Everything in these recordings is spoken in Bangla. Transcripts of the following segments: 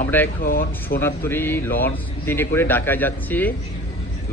আমরা এখন সোনারতরী লঞ্চ তিনে করে ঢাকায় যাচ্ছি।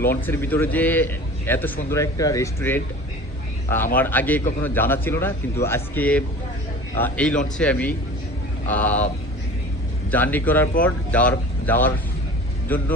লঞ্চের ভিতরে যে এত সুন্দর একটা রেস্টুরেন্ট আমার আগে কখনো জানা ছিল না, কিন্তু আজকে এই লঞ্চে আমি জার্নি করার পর যাওয়ার যাওয়ার জন্য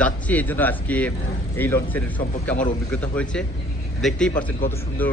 যাচ্ছি, এই জন্য আজকে এই লঞ্চের সম্পর্কে আমার অভিজ্ঞতা হয়েছে। দেখতেই পাচ্ছেন কত সুন্দর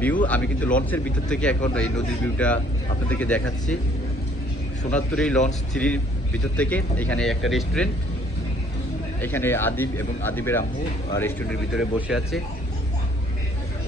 ভিউ আমি কিন্তু লঞ্চের ভিতর থেকে এখন এই নদীর ভিউটা আপনাদেরকে দেখাচ্ছি। সোনারতরী লঞ্চ থ্রির ভিতর থেকে এখানে একটা রেস্টুরেন্ট এখানে আদিব এবং আদিবের আম্মু রেস্টুরেন্টের ভিতরে বসে আছে।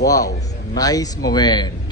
ওয়াও নাইস মোমেন্ট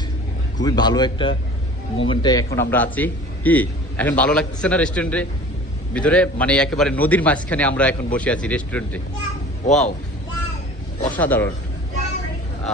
খুবই ভালো একটা মোমেন্টে এখন আমরা আছি। কি? এখন ভালো লাগতেছে না রেস্টুরেন্টে ভিতরে মানে একেবারে নদীর মাঝখানে আমরা এখন বসে আছি রেস্টুরেন্টে ওয়াও অসাধারণ।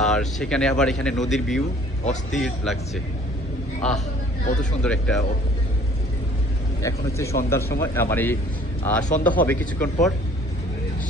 আর সেখানে আবার এখানে নদীর ভিউ অস্থির লাগছে। আহ, কত সুন্দর একটা এখন হচ্ছে সন্ধ্যার সময় মানে সন্ধ্যা হবে কিছুক্ষণ পর।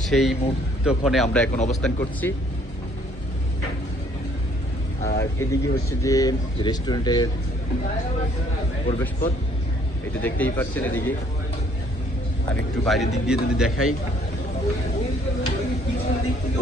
সেই মুহূর্তক্ষণে আমরা এখন অবস্থান করছি। আর এদিকে হচ্ছে যে রেস্টুরেন্টের প্রবেশ পথ এটা দেখতেই পাচ্ছেন এদিকে। আমি একটু বাইরের দিক দিয়ে যদি দেখাই।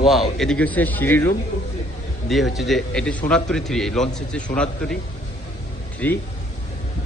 ওয়াও, এদিকে হচ্ছে সিঁড়ি রুম দিয়ে হচ্ছে যে, এটি সোনাত্তরি থ্রি এই লঞ্চ হচ্ছে সোনাত্তরি থ্রি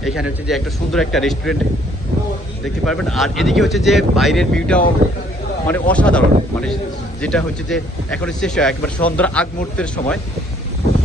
এখানে হচ্ছে যে একটা সুন্দর একটা রেস্টুরেন্ট দেখতে পারবেন। আর এদিকে হচ্ছে যে বাইরের ভিউটাও মানে অসাধারণ। মানে যেটা হচ্ছে যে এখন শেষ হয়, একবার সন্ধ্যার আগ মুহূর্তের সময়।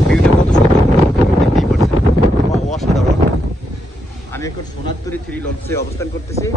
ভিউটা কত সুন্দর। দেখতেই পাচ্ছেন। অ- অসাধারণ। আমি এখন সোনাত্তরি থ্রি লঞ্চে অবস্থান করতেছি।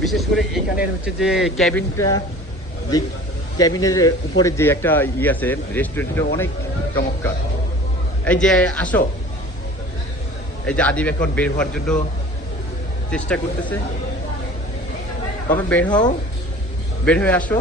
বিশেষ করে এখানের হচ্ছে যে ক্যাবিনটা যে ক্যাবিনের উপরে যে একটা ইয়ে আছে রেস্টুরেন্টটা অনেক চমৎকার। এই যে, আসো। এই যে আদিব এখন বের হওয়ার জন্য চেষ্টা করতেছে। বাবা বের হও? বের হয়ে আসো।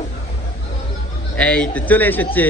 এই তো চলে এসেছে।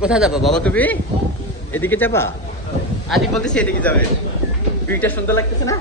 কোথায় যাবা বাবা তুমি? এদিকে যাবা? আদিব বলতেছে এদিকে যাবে। ভিউটা সুন্দর লাগতেছে না?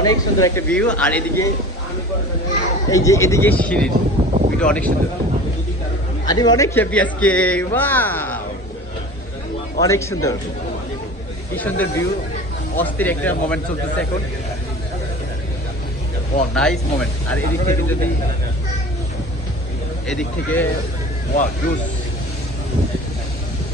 অনেক সুন্দর একটা ভিউ। আর এদিকে, এই যে এদিকে সিঁড়ির ভিউটা অনেক সুন্দর। আদিব অনেক হ্যাপি আজকে। বা অনেক সুন্দর। কি সুন্দর ভিউ অস্থির একটা মোমেন্ট চলতেছে এখন। ও নাইস মোমেন্ট আর এদিক থেকে যদি এদিক থেকে ওয়া জুস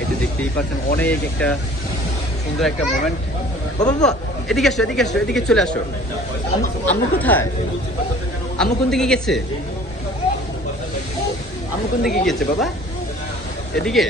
এটা দেখতেই পাচ্ছেন, অনেক একটা সুন্দর একটা মোমেন্ট বাবা বাবা, এদিকে আসো এদিকে আসো, এদিকে চলে আসো। আম্মু কোথায়? আম্মু কোন দিকে গেছে? আম্মু কোন দিকে গেছে বাবা? এদিকে?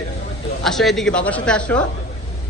আসো, এদিকে, বাবার সাথে আসো।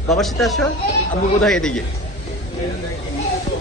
বাবার সাথে আসো আমি বোধ হয় এদিকে।